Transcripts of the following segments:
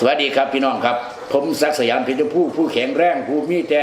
สวัสดีครับพี่น้องครับ ผมศักสยามเพชรผู้ผู้แข็งแรงผู้มีแต่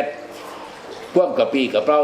พ่วมกับปีกับเป้า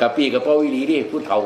กับปีกับเป้าวิลีนี่ผู้เฒ่า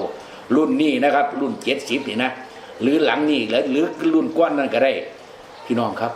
รุ่นนี้นะครับ รุ่นเจ็ดสิบนี่นะหรือหลังนี่หรือหรือรุ่นก้อนนั่นก็ได้ พี่น้องครับ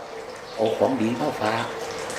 เอาของดีมาฝาก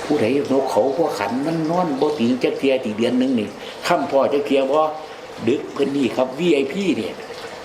ผู้ใดนกเขาพวกขันมันนอนบ่ตีจักเทียตีเดือนหนึ่งนี่ค่ำพอจักเทียบ่ดึกเพิ่นนี่ครับ VIP เนี่ย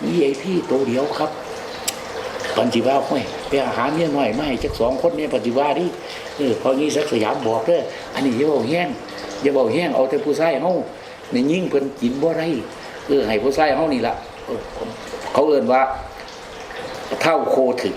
VIP ตัวเดียวครับ ปันจิว่าห้วยไปอาหารเนี่ยหน่อยไม่จักสองคนเนี่ยปันจิว่าดิเออพองี้สักสยามบอกเด้ออันนี้อย่าเบาแห้งอย่าเบาแห้งเอาแต่ผู้ชายเฮาในยิ่งเพิ่นกินบ่ได้เออให้ผู้ชายเฮานี่ละเขาเอิ้นว่า เท่าโคถึก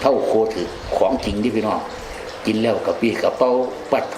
เท่าโคถึกของจริงที่พี่น้องกินแล้วกับปีกับเป้าปัดโท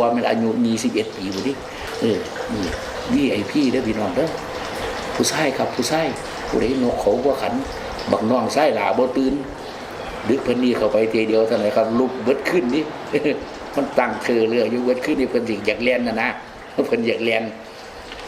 ว่ามันอายุ21ปีบ่ดิเออนี่ไอพี่เด้อพี่น้องเด้อผู้ชายครับผู้ชายผู้ใดนกเขาบ่าขัน บักน้องชายหลาบ่ตื่นดึกเพิ่นนี่เข้าไปทีเดียวเท่านั้นครับลุกเบิดขึ้นนี่มันตั้งเธอเรืออยู่เบิดขึ้นนี่เพิ่นสิอยากเรียนนะนะเพิ่นอยากเรียน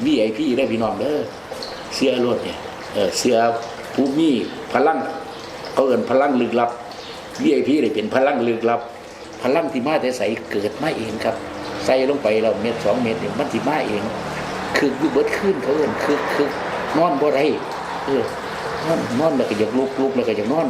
VIP ได้พี่น้องเด้อเสื้อรถเนี่ยเออเสื้อผู้มีพลังเขาเอิ้นพลังลึกลับ VIP ได้เป็นพลังลึกลับ พลังที่มาแต่ใสเกิดมาเองครับ ใส่ลงไปแล้วเม็ดสองเม็ดเนี่ยมันสิมาเอง คืออยู่เบิดขึ้นเขาเอิ้นคือคือนอนบ่ได้เออ นอนนอนแล้วก็อยากลุกลุกแล้วก็อยากนอน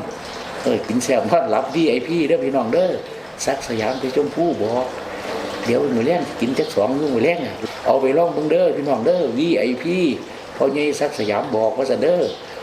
เออกินแซ่บนอนหลับวีไอพี่เด้อพี่น้องเด้อสักสยามไปชมพู่บอกเดี๋ยวมือแรงกินจักสองมือแรงอะเอาไปลองเบิ่งเด้อพี่น้องเด้อวีไอพีพอใหญ่สักสยามบอกว่าซั่นเด้อ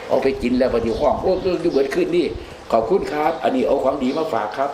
เอาไปกินแล้วปฏิห้องโอ้ยอยู่เบิดขึ้นนี่ขอบคุณครับ อันนี้เอาความดีมาฝากครับ